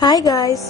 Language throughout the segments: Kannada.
ಹಾಯ್ ಗಾಯ್ಸ್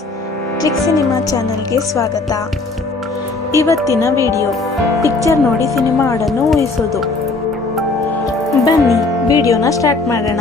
ಟ್ರಿಕ್ ಸಿನಿಮಾ ಚಾನಲ್ಗೆ ಸ್ವಾಗತ. ಇವತ್ತಿನ ವಿಡಿಯೋ ಪಿಕ್ಚರ್ ನೋಡಿ ಸಿನಿಮಾ ಹಾಡನ್ನು ಊಹಿಸೋದು. ಬನ್ನಿ ವಿಡಿಯೋನ ಸ್ಟಾರ್ಟ್ ಮಾಡೋಣ.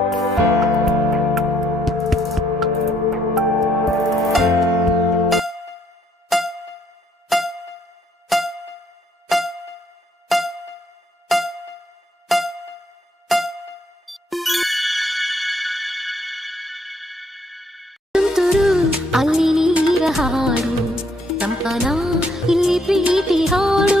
ಪ್ರೀತಿ ಹಾಡು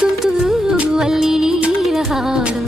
ತುಂತುರು ಅಲ್ಲಿ ನೀರ ಹಾಡು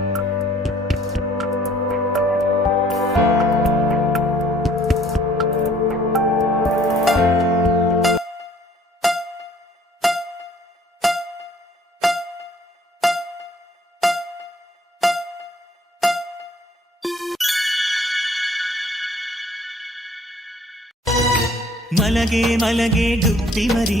ಮಲಗೆ ಮಲಗೆ ಗುತ್ತಿ ಮರಿ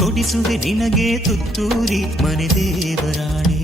ಕೊಡಿಸುವೆ ನಿನಗೆ ತುತ್ತೂರಿ ಮನೆ ದೇವರಾಣಿ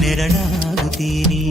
ನೆರಳಾಗುತ್ತೀನಿ.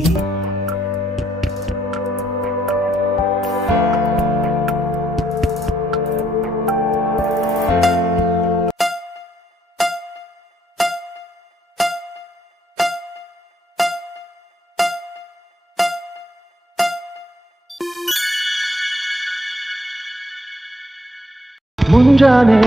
ಮುಂಜಾನೆ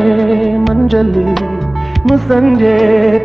ಮಂಜಲ್ಲಿ ಮುಸ್ಸಂಜೆ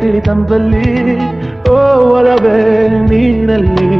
ತಿಳಿತಂಪಲ್ಲಿ ಓ ಒಲವೇ ನೀರಲ್ಲಿ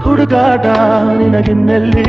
ಹುಡುಕಾಟ ನಿನಗಿನ್ನಲ್ಲಿ.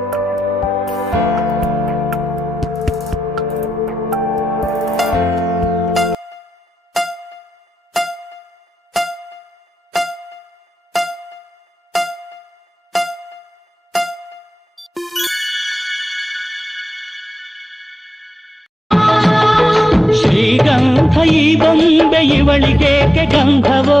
ಬೊಂಬೆ ಇವಳಿಗೇಕೆ ಗಂಧವೋ?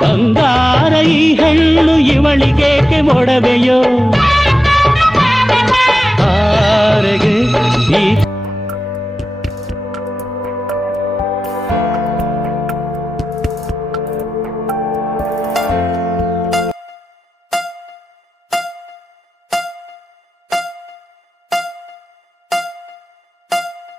ಬಂಗಾರ ಈ ಹೆಣ್ಣು ಇವಳಿಗೇಕೆ ಮೊಡವೆಯೋ?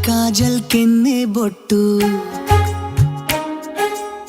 ಕಾಜಲ್ ಕೆನ್ನೆ ಬೊಟ್ಟು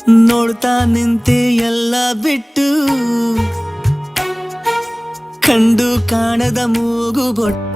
ನೋಡ್ತಾ ನಿಂತೆ ಎಲ್ಲ ಬಿಟ್ಟು ಕಂಡು ಕಾಣದ ಮೂಗು ಬೊಟ್ಟು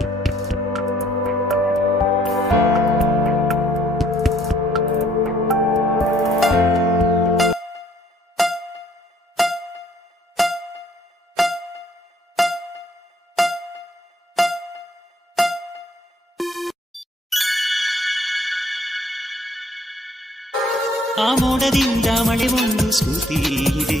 ಆ ಮೋಡದಿಂದ ಮಳೆ ಒಂದು ಸ್ಕೂತಿ ಇದೆ.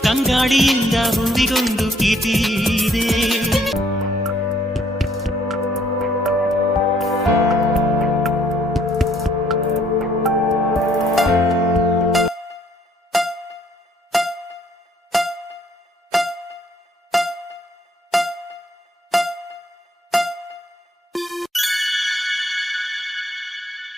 ತಂಗಾಡಿಯಿಂದ ಹೂವಿಗೊಂದು ಕೀರ್ತಿ ಇದೆ.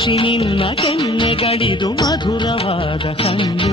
ನಾಚಿ ನಿನ್ನ ಕೆನ್ನೆಗಳಿದು ಮಧುರವಾದ ಕಣ್ಣು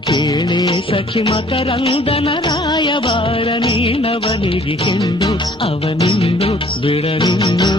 ಕೇಳೆ ಸಖಿ ಮಕರಂದನ ರಾಯಬಾರ ನೀನವನಿಗೆ ಕೆಂದು ಅವನಿಂದು ಬಿಡಲಿಂದು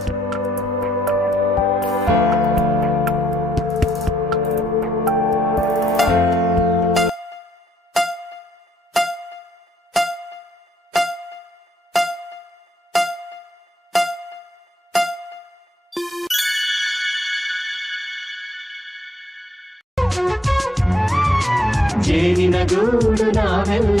ಜೇನಿನ ಗೂಡು ನಾವೆಲ್ಲ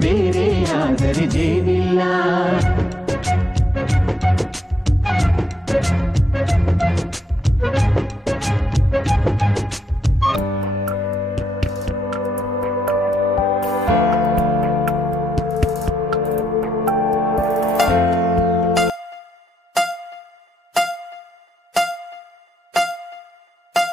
ಬೇರೆ ಆದರೆ ಜೇನಿಲ್ಲ.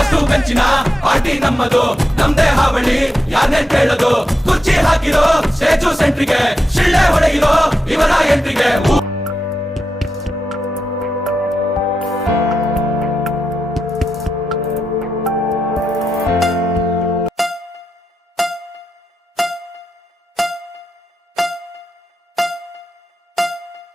ಅಷ್ಟು ಬೆಂಚಿನ ಪಾರ್ಟಿ ನಮ್ಮದು. ನಮ್ದೇ ಹಾವಳಿ ಯಾರನ್ನೇ ಕೇಳೋದು. ಕುರ್ಚಿ ಹಾಕಿರೋ ಸ್ಟೇಜು ಸೆಂಟ್ರಿಗೆ, ಶಿಳ್ಳೆ ಹೊಡೆಗಿರೋ ಇವರ ಎಂಟ್ರಿಗೆ.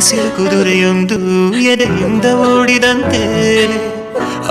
ಬಿಸಿಲು ಕುದುರೆಯೊಂದು ಎದೆಯಿಂದ ಓಡಿದಂತೆ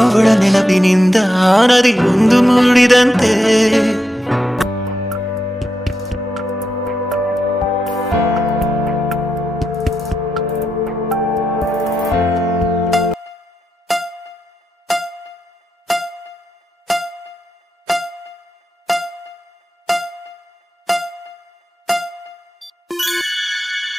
ಅವಳ ನೆನಪಿನಿಂದ ನದಿಯೊಂದು ಮೂಡಿದಂತೆ.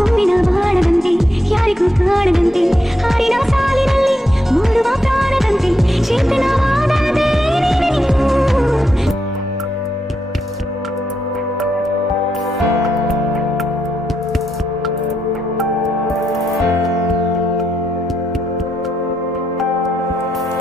ಹೂವಿನ ಬಾಣದಂತೆ, ಯಾರಿಗೂ ಕಾಣದಂತೆ, ಹಾಡಿನ ಸಾಲಿನಲ್ಲಿ ಮೂಡುವ ಪ್ರಾಣದಂತೆ ಚೇತನವಾದದೆ.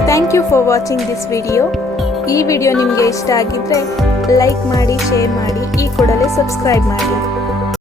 Thank you for watching this video ಈ ವಿಡಿಯೋ ನಿಮಗೆ ಇಷ್ಟ ಆಗಿದ್ರೆ ಲೈಕ್ ಮಾಡಿ ಶೇರ್ ಮಾಡಿ, ಈ ಕೂಡಲೇ ಸಬ್ಸ್ಕ್ರೈಬ್ ಮಾಡಿ